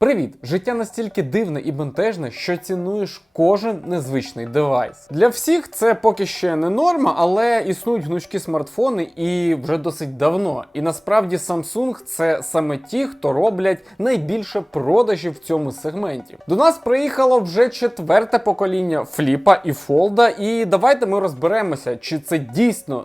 Привіт! Життя настільки дивне і бентежне, що цінуєш кожен незвичний девайс. Для всіх це поки ще не норма, але існують гнучкі смартфони і вже досить давно. І насправді Samsung це саме ті, хто роблять найбільше продажів в цьому сегменті. До нас приїхало вже четверте покоління фліпа і фолда. І давайте ми розберемося, чи це дійсно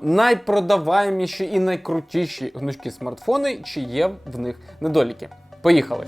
найпродаваєміші і найкрутіші гнучкі смартфони, чи є в них недоліки. Поїхали!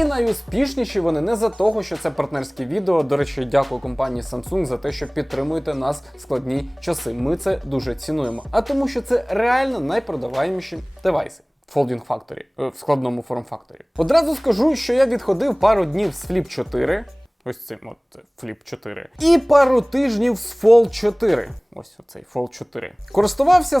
І найуспішніші вони не за того, що це партнерське відео. До речі, дякую компанії Samsung за те, що підтримуєте нас в складні часи. Ми це дуже цінуємо. А тому, що це реально найпродаваєміші девайси. Folding Factory, е, в складному форм-факторі. Одразу скажу, що я відходив пару днів з Flip 4. Ось цим от Flip 4. І пару тижнів з Fold 4. Ось оцей Fold 4. Користувався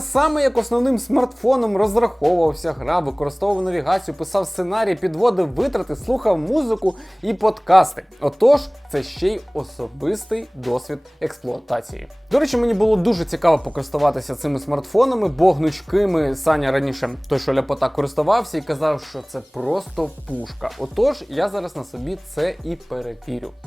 саме як основним смартфоном, розраховувався, грав, використовував навігацію, писав сценарій, підводив витрати, слухав музику і подкасти. Отож, це ще й особистий досвід експлуатації. До речі, мені було дуже цікаво покористуватися цими смартфонами, бо гнучкими Саня раніше той, що ляпота користувався і казав, що це просто пушка. Отож, я зараз на собі це і перевірю.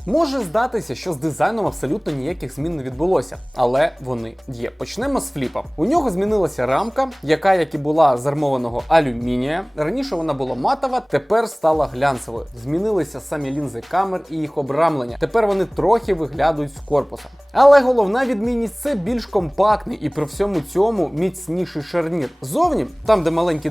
Може здатися, що з дизайном абсолютно ніяких змін не відбулося, але вони є. Почнемо з фліпа. У нього змінилася рамка, яка, як і була з армованого алюмінія. Раніше вона була матова, тепер стала глянцевою. Змінилися самі лінзи камер і їх обрамлення. Тепер вони трохи виглядають з корпуса. Але головна відмінність це більш компактний і при всьому цьому міцніший шарнір. Зовні, там де маленький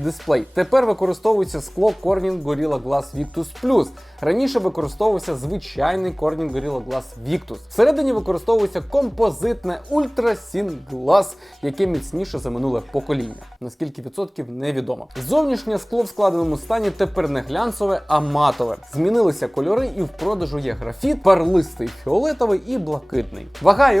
дисплей, тепер використовується скло Corning Gorilla Glass Victus Plus. Раніше використовувався звичайний Corning Gorilla Glass Victus. Всередині використовується композитне Ultra Thin Glass, яке міцніше за минуле покоління. Наскільки відсотків невідомо. Зовнішнє скло в складеному стані тепер не глянцеве, а матове. Змінилися кольори, і в продажу є графіт, перлистий фіолетовий і блакитний. Вага і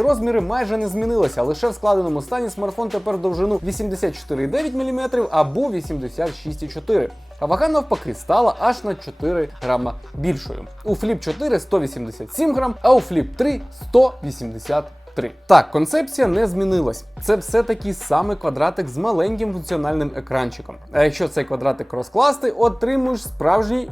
розміри майже не змінилися. Лише в складеному стані смартфон тепер довжину 84,9 мм або 86,4 а вага навпаки стала аж на 4 грама більшою. У Flip 4 187 грам, а у Flip 3 180 3. Так, концепція не змінилась. Це все такий самий квадратик з маленьким функціональним екранчиком. А якщо цей квадратик розкласти, отримуєш справжній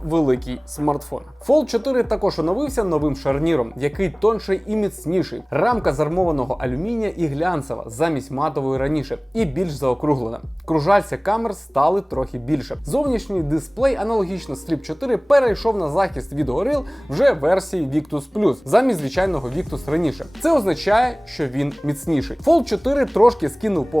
великий смартфон. Fold 4 також оновився новим шарніром, який тонший і міцніший. Рамка з армованого алюмінія і глянцева замість матової раніше, і більш заокруглена. Кружальця камер стали трохи більше. Зовнішній дисплей, аналогічно з 4, перейшов на захист від горил вже версії Victus Plus, замість звичайного Victus раніше. Це означає, що він міцніший. Fold 4 трошки скинув по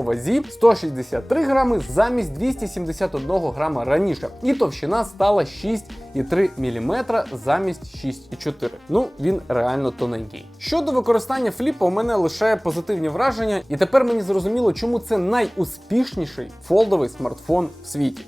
вазі 163 грами замість 271 грама раніше, і товщина стала 6,3 мм замість 6,4. Ну, він реально тоненький. Щодо використання фліпа, у мене лише позитивні враження, і тепер мені зрозуміло, чому це найуспішніший фолдовий смартфон в світі.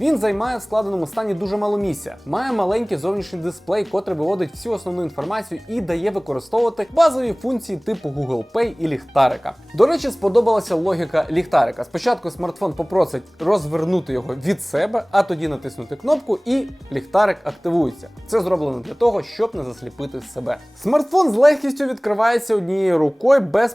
Він займає в складеному стані дуже мало місця, має маленький зовнішній дисплей, котрий виводить всю основну інформацію і дає використовувати базові функції типу Google Pay і ліхтарика. До речі, сподобалася логіка ліхтарика. Спочатку смартфон попросить розвернути його від себе, а тоді натиснути кнопку, і ліхтарик активується. Це зроблено для того, щоб не засліпити себе. Смартфон з легкістю відкривається однією рукою без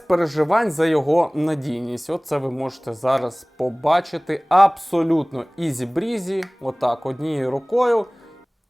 переживань за його надійність. Оце ви можете зараз побачити абсолютно ізі брі отак, однією рукою,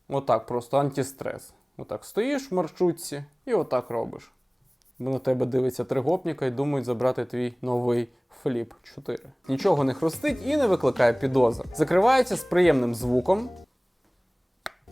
отак, просто антистрес. Отак стоїш в маршрутці і отак робиш. Бо на тебе дивиться тригопніка і думають забрати твій новий фліп 4. Нічого не хрустить і не викликає підозр. Закривається з приємним звуком.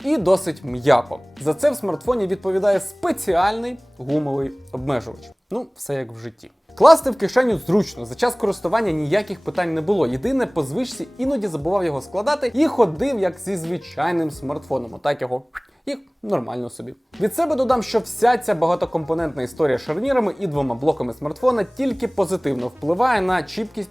І досить м'яко. За це в смартфоні відповідає спеціальний гумовий обмежувач. Ну, все як в житті. Класти в кишеню зручно, за час користування ніяких питань не було. Єдине, по звичці іноді забував його складати і ходив як зі звичайним смартфоном. Отак його і нормально собі. Від себе додам, що вся ця багатокомпонентна історія з шарнірами і двома блоками смартфона тільки позитивно впливає на чіпкість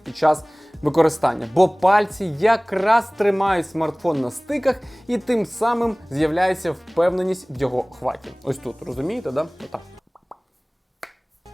під час використання, бо пальці якраз тримають смартфон на стиках, і тим самим з'являється впевненість в його хваті. Ось тут розумієте, да? Отак.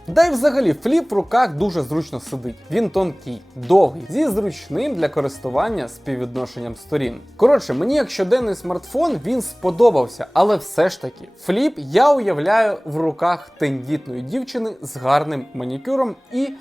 Да й взагалі фліп в руках дуже зручно сидить. Він тонкий, довгий, зі зручним для користування співвідношенням сторін. Коротше, мені як щоденний смартфон він сподобався, але все ж таки, фліп я уявляю в руках тендітної дівчини з гарним манікюром і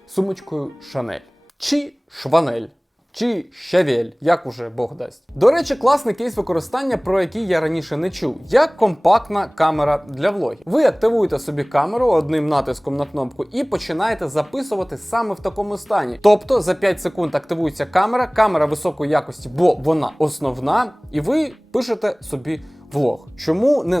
сумочкою Шанель. Чи Шванель. Чи щавель, як уже Бог дасть. До речі, класний кейс використання, про який я раніше не чув, як компактна камера для влогів. Ви активуєте собі камеру одним натиском на кнопку і починаєте записувати саме в такому стані. Тобто за 5 секунд активується камера, камера високої якості, бо вона основна, і ви пишете собі влог. Чому не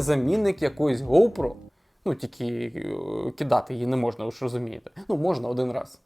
замінник якоїсь GoPro? Ну тільки е, кидати її не можна, ви ж розумієте. Ну можна один раз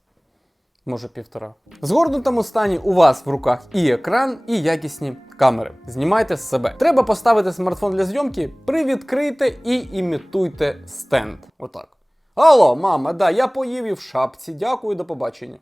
може півтора. В згорнутому стані у вас в руках і екран, і якісні камери. Знімайте з себе. Треба поставити смартфон для зйомки, привідкрийте і імітуйте стенд. Отак. Алло, мама, да, я поїв і в шапці. Дякую, до побачення.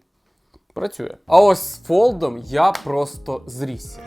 Працює. А ось з фолдом я просто зрісся.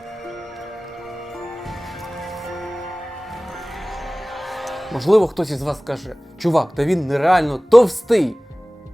Можливо, хтось із вас скаже: чувак, та він нереально товстий.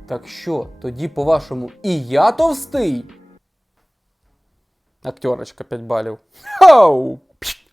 Так що, тоді, по-вашому, і я товстий? Актерочка 5 балів.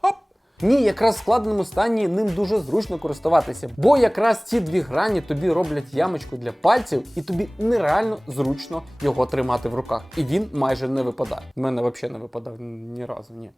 Хоп! Ні, якраз в складеному стані ним дуже зручно користуватися, бо якраз ці дві грані тобі роблять ямочку для пальців, і тобі нереально зручно його тримати в руках. І він майже не випадає. У мене взагалі не випадав ні разу, ні.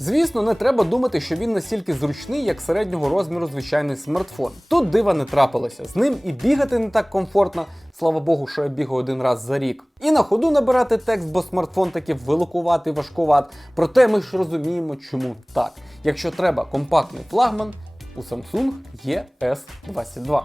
Звісно, не треба думати, що він настільки зручний, як середнього розміру звичайний смартфон. Тут дива не трапилося. З ним і бігати не так комфортно. Слава Богу, що я бігаю один раз за рік. І на ходу набирати текст, бо смартфон таки великуватий, важкуват. Проте ми ж розуміємо, чому так. Якщо треба компактний флагман, у Samsung є S22.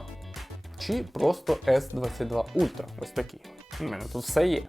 Чи просто S22 Ultra. Ось такий. У мене тут все є.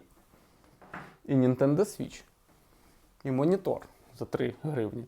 І Nintendo Switch. І монітор за 3 гривні.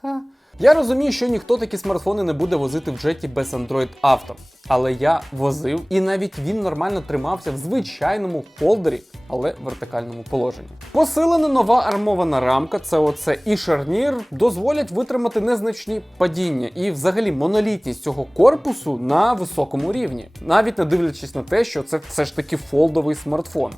Ха. Я розумію, що ніхто такі смартфони не буде возити в джеті без Android Auto. Але я возив, і навіть він нормально тримався в звичайному холдері, але в вертикальному положенні. Посилена нова армована рамка, це оце і шарнір, дозволять витримати незначні падіння і взагалі монолітність цього корпусу на високому рівні, навіть не дивлячись на те, що це все ж таки фолдовий смартфон.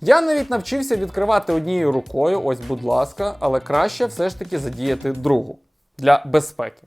Я навіть навчився відкривати однією рукою, ось, будь ласка, але краще все ж таки задіяти другу для безпеки.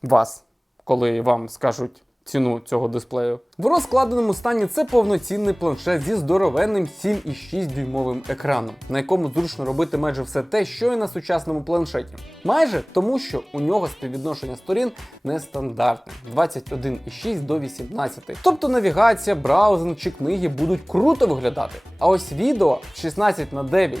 Вас, коли вам скажуть ціну цього дисплею. В розкладеному стані це повноцінний планшет зі здоровенним 7,6 дюймовим екраном, на якому зручно робити майже все те, що і на сучасному планшеті. Майже тому, що у нього співвідношення сторін нестандартне 21,6 до 18. Тобто навігація, браузинг чи книги будуть круто виглядати. А ось відео 16 на 9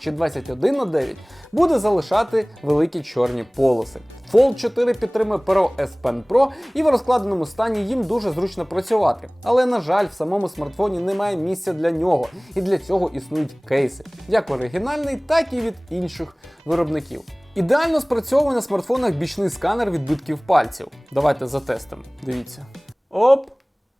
чи 21 на 9 буде залишати великі чорні полоси. Fold 4 підтримує перо S Pen Pro і в розкладеному стані їм дуже зручно працювати. Але, на жаль, в самому смартфоні немає місця для нього, і для цього існують кейси, як оригінальний, так і від інших виробників. Ідеально спрацьовує на смартфонах бічний сканер відбитків пальців. Давайте затестимо. Дивіться. Оп.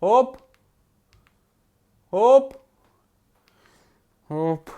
Оп. Оп. Оп.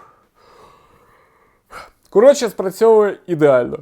Коротше, спрацьовує ідеально.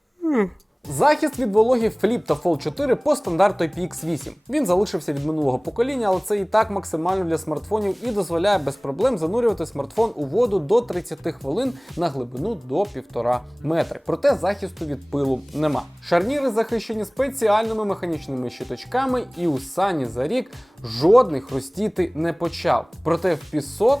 Захист від вологи Flip та Fold 4 по стандарту IPX8. Він залишився від минулого покоління, але це і так максимально для смартфонів і дозволяє без проблем занурювати смартфон у воду до 30 хвилин на глибину до 1,5 метри. Проте захисту від пилу нема. Шарніри захищені спеціальними механічними щиточками, і у сані за рік жодний хрустіти не почав. Проте в пісок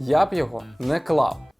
я б його не клав.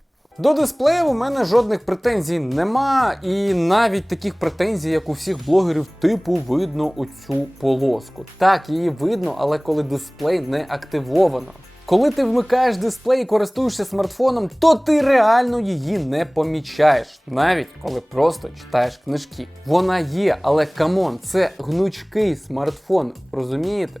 До дисплеїв у мене жодних претензій нема, і навіть таких претензій, як у всіх блогерів, типу видно оцю полоску. Так, її видно, але коли дисплей не активовано. Коли ти вмикаєш дисплей і користуєшся смартфоном, то ти реально її не помічаєш, навіть коли просто читаєш книжки. Вона є, але камон, це гнучкий смартфон, розумієте?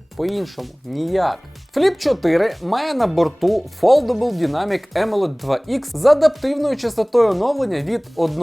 По-іншому ніяк. Flip 4 має на борту Foldable Dynamic AMOLED 2X з адаптивною частотою оновлення від 1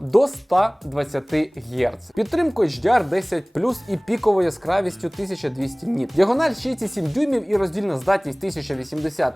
до 120 Гц, підтримкою HDR10 і піковою яскравістю 1200 ніт. Діагональ 6,7 дюймів і роздільна здатність 1080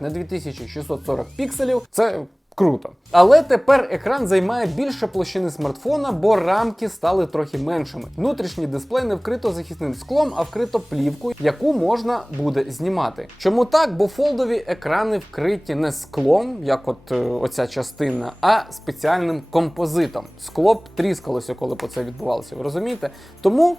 на 2640 пікселів. Це круто. Але тепер екран займає більше площини смартфона, бо рамки стали трохи меншими. Внутрішній дисплей не вкрито захисним склом, а вкрито плівкою, яку можна буде знімати. Чому так? Бо фолдові екрани вкриті не склом, як от е, оця частина, а спеціальним композитом. Скло б тріскалося, коли б це відбувалося. Ви розумієте? Тому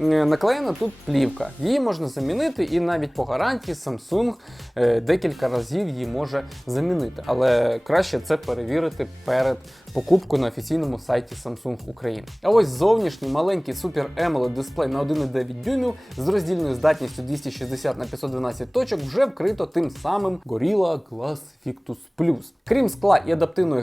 е, наклеєна тут плівка. Її можна замінити, і навіть по гарантії Samsung е, декілька разів її може замінити. Але краще це перевірити перед покупкою на офіційному сайті Samsung України. А ось зовнішній маленький Super AMOLED дисплей на 1,9 дюймів з роздільною здатністю 260 на 512 точок вже вкрито тим самим Gorilla Glass Victus Plus. Крім скла і адаптивної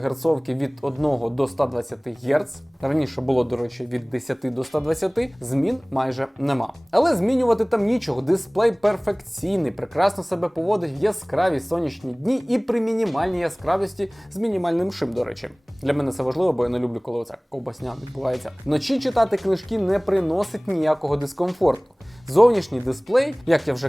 герцовки від 1 до 120 Гц, раніше було, до речі, від 10 до 120, змін майже нема. Але змінювати там нічого. Дисплей перфекційний, прекрасно себе поводить в яскраві сонячні дні і при мінімальній яскравості з мінімальним шим, до речі. Для мене це важливо, бо я не люблю, коли оця ковбасня відбувається. Вночі читати книжки не приносить ніякого дискомфорту. Зовнішній дисплей, як я вже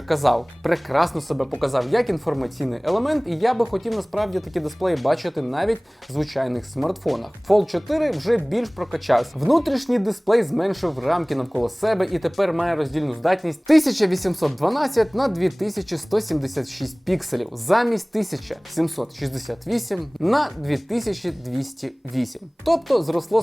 казав, прекрасно себе показав як інформаційний елемент, і я би хотів насправді такі дисплеї бачити навіть в звичайних смартфонах. Fold 4 вже більш прокачався. Внутрішній дисплей зменшив рамки навколо себе і тепер має роздільну здатність 1812 на 2176 пікселів замість 1768 на 2208. Тобто зросло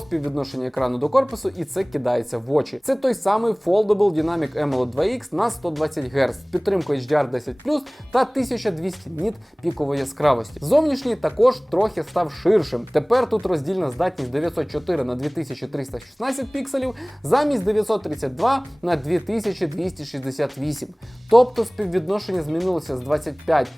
співвідношення екрану до корпусу, і це кидається в очі. Це той самий Foldable Dynamic AMOLED 2X на 120 Гц з підтримкою HDR10 та 1200 ніт пікової яскравості. Зовнішній також трохи став ширшим. Тепер тут роздільна здатність 904 на 2316 пікселів замість 932 на 2268. Тобто співвідношення змінилося з 25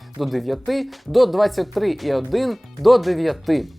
до 9 до 23,1 до 9.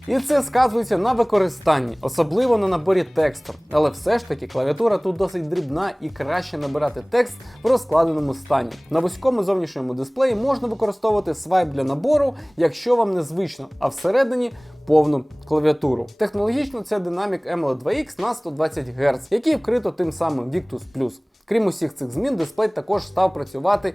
І це сказується на використанні, особливо на наборі тексту. Але все ж таки клавіатура тут досить дрібна і краще набирати текст в розкладеному стані. На вузькому зовнішньому дисплеї можна використовувати свайп для набору, якщо вам незвично, а всередині повну клавіатуру. Технологічно це Dynamic AMOLED 2X на 120 Гц, який вкрито тим самим Victus Plus. Крім усіх цих змін, дисплей також став працювати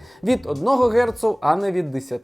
від 1 Гц, а не від 10,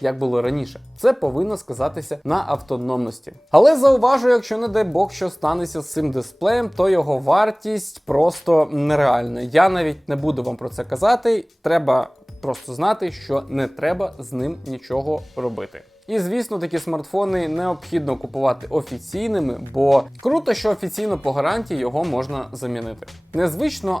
як було раніше. Це повинно сказатися на автономності. Але зауважу, якщо не дай Бог, що станеться з цим дисплеєм, то його вартість просто нереальна. Я навіть не буду вам про це казати. Треба просто знати, що не треба з ним нічого робити. І звісно, такі смартфони необхідно купувати офіційними, бо круто, що офіційно по гарантії його можна замінити. Незвично,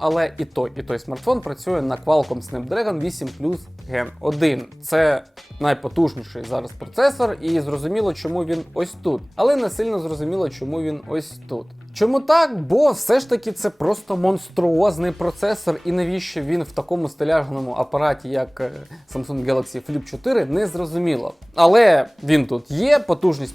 але і той, і той смартфон працює на Qualcomm Snapdragon 8 Plus Gen 1. Це найпотужніший зараз процесор, і зрозуміло, чому він ось тут. Але не сильно зрозуміло, чому він ось тут. Чому так? Бо все ж таки це просто монструозний процесор, і навіщо він в такому стиляжному апараті, як е, Samsung Galaxy Flip 4, не зрозуміло. Але він тут є, потужність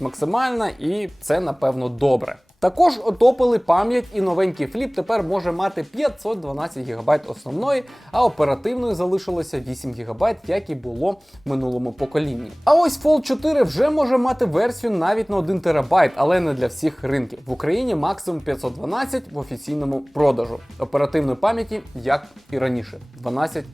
максимальна, і це напевно добре. Також отопили пам'ять, і новенький фліп тепер може мати 512 ГБ основної, а оперативною залишилося 8 ГБ, як і було в минулому поколінні. А ось Fold 4 вже може мати версію навіть на 1 ТБ, але не для всіх ринків. В Україні максимум 512 в офіційному продажу. Оперативної пам'яті, як і раніше, 12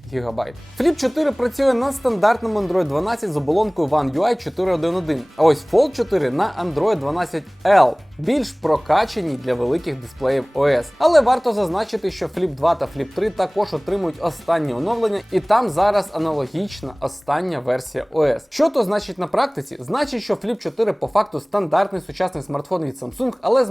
ГБ. Flip 4 працює на стандартному Android 12 з оболонкою One UI 4.1.1. А ось Fold 4 на Android 12 L. Більш прокачані для великих дисплеїв OS. Але варто зазначити, що Flip 2 та Flip 3 також отримують останні оновлення, і там зараз аналогічна остання версія OS. Що то значить на практиці? Значить, що Flip 4 по факту стандартний сучасний смартфон від Samsung, але з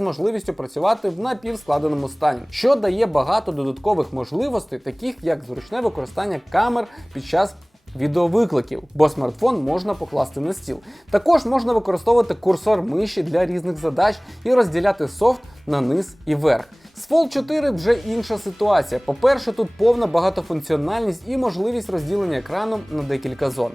можливістю працювати в напівскладеному стані, що дає багато додаткових можливостей, таких як зручне використання камер під час відеовикликів, бо смартфон можна покласти на стіл. Також можна використовувати курсор миші для різних задач і розділяти софт на низ і верх. З Fold 4 вже інша ситуація. По-перше, тут повна багатофункціональність і можливість розділення екраном на декілька зон.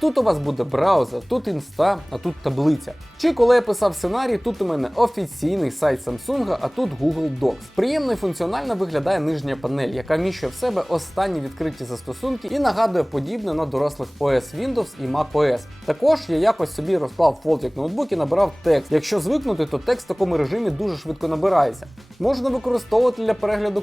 Тут у вас буде браузер, тут інста, а тут таблиця. Чи коли я писав сценарій, тут у мене офіційний сайт Samsung, а тут Google Docs. Приємно і функціонально виглядає нижня панель, яка вміщує в себе останні відкриті застосунки і нагадує подібне на дорослих OS Windows і Mac OS. Також я якось собі розклав як ноутбук і набирав текст. Якщо звикнути, то текст в такому режимі дуже швидко набирається. Можна використовувати для перегляду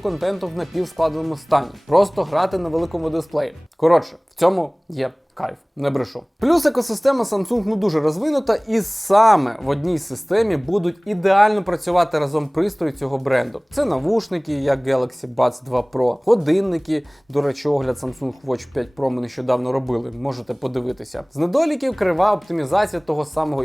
контенту в напівскладеному стані, просто грати на великому дисплеї. Коротше, в цьому є Кайф, не брешу. Плюс екосистема Samsung ну дуже розвинута, і саме в одній системі будуть ідеально працювати разом пристрої цього бренду. Це навушники, як Galaxy Buds 2 Pro, годинники. До речі, огляд Samsung Watch 5 Pro ми нещодавно робили. Можете подивитися. З недоліків крива оптимізація того самого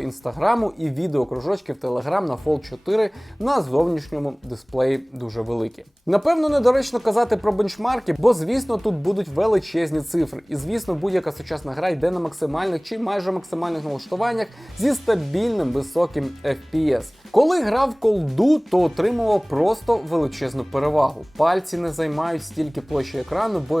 інстаграму і відеокружочків Telegram на Fold 4 на зовнішньому дисплеї дуже великі. Напевно, недоречно казати про бенчмарки, бо звісно тут будуть величезні цифри. І звісно, будь-яка сучасна гра йде на максимальних чи майже максимальних налаштуваннях зі стабільним високим FPS. Коли грав колду, то отримував просто величезну перевагу. Пальці не займають стільки площі екрану, бо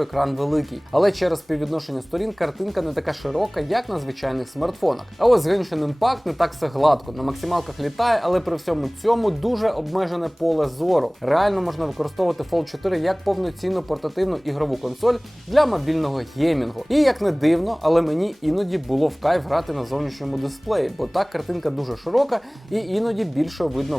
екран великий. Але через співвідношення сторін картинка не така широка, як на звичайних смартфонах. А ось Genshin Impact не так все гладко. На максималках літає, але при всьому цьому дуже обмежене поле зору. Реально можна використовувати Fold 4 як повноцінну портативну ігрову консоль для мобільного геймінгу. І як не дивно, але мені іноді було в кайф грати на зовнішньому дисплеї, бо так картинка дуже широка і іноді більше видно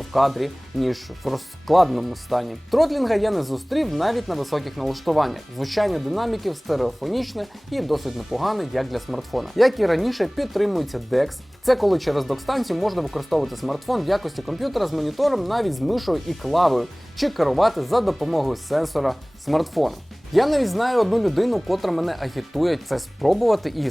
в кадрі, ніж в розкладному стані. Тротлінга я не зустрів навіть на високих налаштуваннях. Звучання динаміків стереофонічне і досить непогане, як для смартфона. Як і раніше, підтримується DeX. Це коли через док-станцію можна використовувати смартфон в якості комп'ютера з монітором, навіть з мишою і клавою, чи керувати за допомогою сенсора смартфону. Я навіть знаю одну людину, котра мене агітує це спробувати, і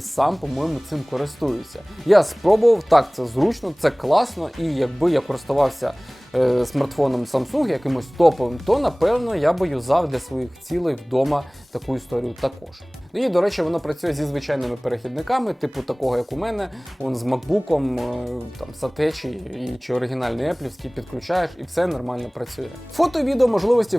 сам, по-моєму, цим користуюся. Я спробував, так, це зручно, це класно, і якби я користувався е, смартфоном Samsung якимось топовим, то напевно я би юзав для своїх цілей вдома таку історію також. І, до речі, воно працює зі звичайними перехідниками, типу такого, як у мене, он з макбуком, е, там сатечі і чи оригінальний еплівський підключаєш, і все нормально працює. Фото і відео можливості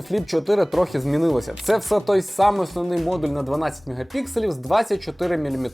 Flip 4 трохи змінилося. Це все той самий основний модуль на 12 мегапікселів з 24 мм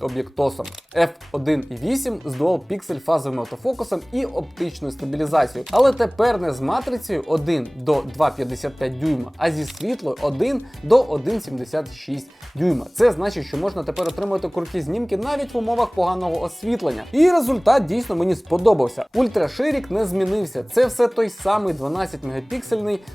об'єктосом f1.8 з Dual Pixel фазовим автофокусом і оптичною стабілізацією. Але тепер не з матрицею 1 до 2,55 дюйма, а зі світлою 1 до 1,76 дюйма. Це значить, що можна тепер отримувати круті знімки навіть в умовах поганого освітлення. І результат дійсно мені сподобався. Ультраширік не змінився. Це все той самий 12 мегапіксельний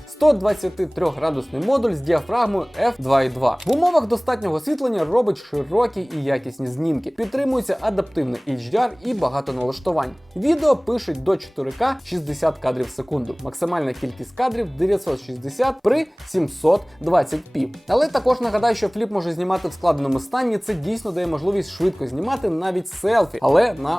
123 градусний модуль з діафрагмою f2.2. В умовах достатнього освітлення робить широкі і якісні знімки. Підтримується адаптивний HDR і багато налаштувань. Відео пишуть до 4К 60 кадрів в секунду. Максимальна кількість кадрів 960 при 720p. Але також нагадаю, що фліп може знімати в складеному стані. Це дійсно дає можливість швидко знімати навіть селфі, але на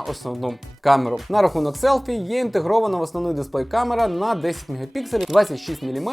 основну камеру. На рахунок селфі є інтегрована в основний дисплей камера на 10 мегапікселів 26 мм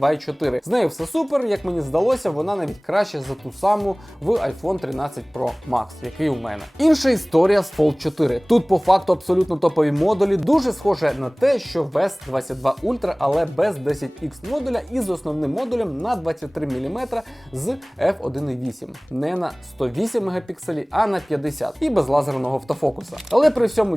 f2.4. З нею все супер, як мені здалося, вона навіть краще за ту саму в iPhone 13 Pro Max, який у мене. Інша історія з Fold 4. Тут по факту абсолютно топові модулі, дуже схоже на те, що в S22 Ultra, але без 10X модуля і з основним модулем на 23 мм з f1.8. Не на 108 мегапікселів, а на 50 і без лазерного автофокуса. Але при всьому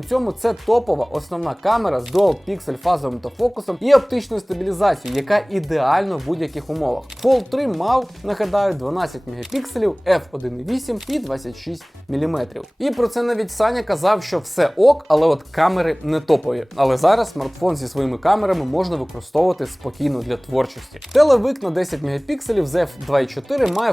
цьому це топова основна камера з Dual Pixel фазовим автофокусом і оптичною стабілізацією, яка ідеально в будь-яких умовах. Fold 3 мав, нагадаю, 12 мегапікселів, f1.8 і 26 мм. І про це навіть Саня казав, що все ок, але от камери не топові. Але зараз смартфон зі своїми камерами можна використовувати спокійно для творчості. Телевик на 10 мегапікселів з f2.4 має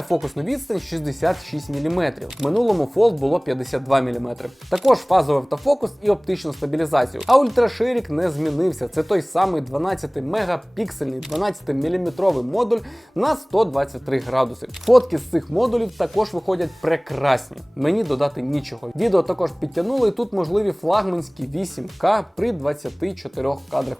фокусну відстань 66 мм. В минулому Fold було 52 мм. Також фазовий автофокус і оптичну стабілізацію. А ультраширік не змінився. Це той самий 12 мегапіксельний 12 мм модуль на 123 градуси. Фотки з цих модулів також виходять прекрасні. Мені додати нічого. Відео також підтягнули, і тут можливі флагманські 8К при 24 кадрах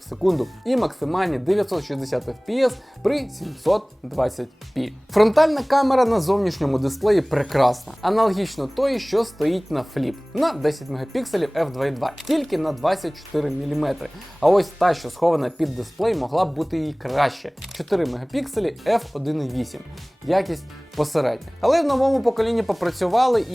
в секунду і максимальні 960 FPS при 720p. Фронтальна камера на зовнішньому дисплеї прекрасна, аналогічно тої, що стоїть на фліп на 10 мегапікселів f2.2, тільки на 24 мм. А ось та, що схована під дисплей, могла б бути і краще. 4 мегапікселі f1.8. Якість посередня. Але в новому поколінні попрацювали і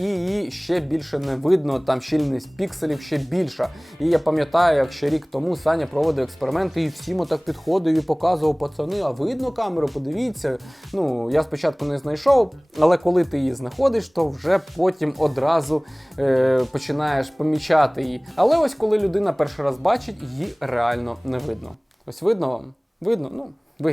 її ще більше не видно. Там щільність пікселів ще більша. І я пам'ятаю, як ще рік тому Саня проводив експерименти і всім отак підходив і показував пацани, а видно камеру, подивіться. Ну, я спочатку не знайшов, але коли ти її знаходиш, то вже потім одразу е, починаєш помічати її. Але ось коли людина перший раз бачить, її реально не видно. Ось видно вам? Видно? Ну, ви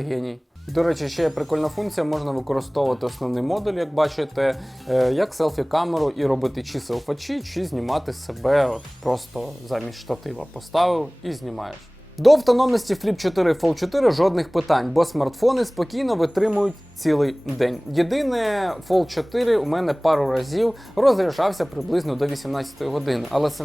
геній. До речі, ще прикольна функція, можна використовувати основний модуль, як бачите, е, як селфі-камеру і робити чи селфачі, чи знімати себе просто замість штатива поставив і знімаєш. До автономності Flip 4 і Fold 4 жодних питань, бо смартфони спокійно витримують цілий день. Єдине, Fold 4 у мене пару разів розряджався приблизно до 18 години, але це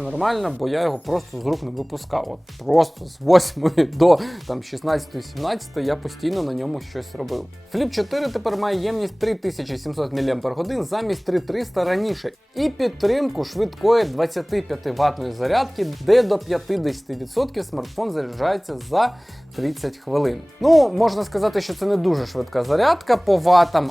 нормально, бо я його просто з рук не випускав. От просто з 8 до там 16-17 я постійно на ньому щось робив. Flip 4 тепер має ємність 3700 мАч замість 3300 раніше, і підтримку швидкої 25 ватної зарядки, де до 50% смартфон заряджається за 30 хвилин. Ну, можна сказати, що це не дуже швидка зарядка по ватам,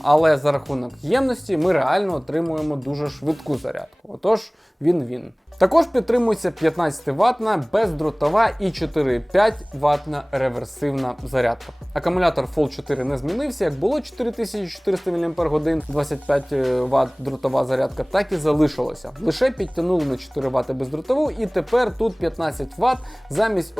але за рахунок ємності ми реально отримуємо дуже швидку зарядку. Отож, він він. Також підтримується 15 ватна бездротова і 4,5 ватна реверсивна зарядка. Акумулятор Fold 4 не змінився, як було 4400 мАч, 25 Вт дротова зарядка, так і залишилося. Лише підтягнули на 4 Вт бездротову, і тепер тут 15 Вт замість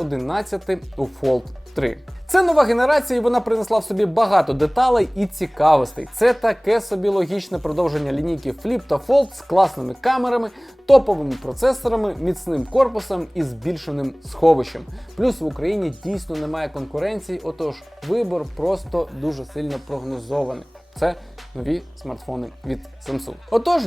11 у Fold 3. Це нова генерація, і вона принесла в собі багато деталей і цікавостей. Це таке собі логічне продовження лінійки Flip та Fold з класними камерами, топовими процесорами, міцним корпусом і збільшеним сховищем. Плюс в Україні дійсно немає конкуренції, отож вибор просто дуже сильно прогнозований. Це нові смартфони від Samsung. Отож,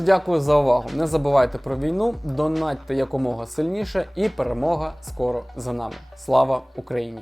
дякую за увагу. Не забувайте про війну, донатьте якомога сильніше, і перемога скоро за нами. Слава Україні!